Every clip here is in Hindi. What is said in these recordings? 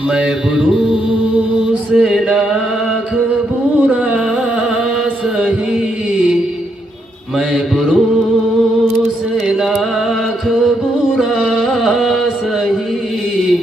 मैं बुरू से लाख बुरा सही। मैं बुरू से लाख बुरा सही।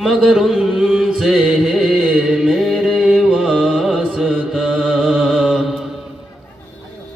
मगर उनसे है मेरे वास्ता।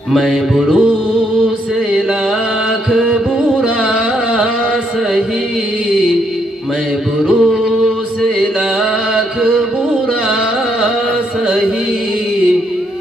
मैं बुरू से लाख बुरा सही। मैं बुरू से लाख बुरा सही,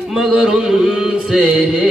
मगर उनसे है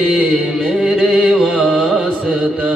मेरे वास्ता।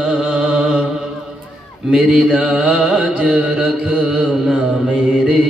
मेरी लाज रखना मेरे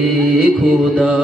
खुदा,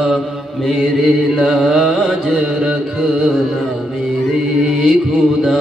मेरे लाज रखना मेरे खुदा।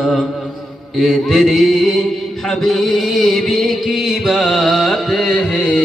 ये तेरी हबीबी की बात है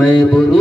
मैं बुरू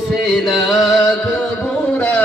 से लाख बुरा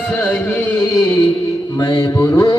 सही। मैं बुरू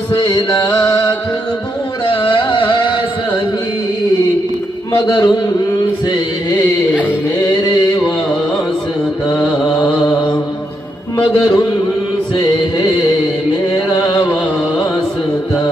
से लाख बुरा सही। मगर उनसे है मेरे वास्ता। मगर उनसे है मेरा वास्ता।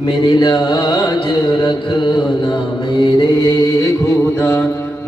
मेरी लाज रखना मेरे खुदा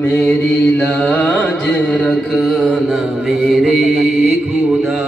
मेरी लाज रखना मेरे खुदा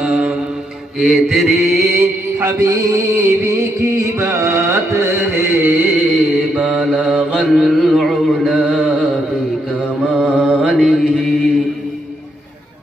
ये तेरे हबीबी की बात है बलगल उला बिकमालिही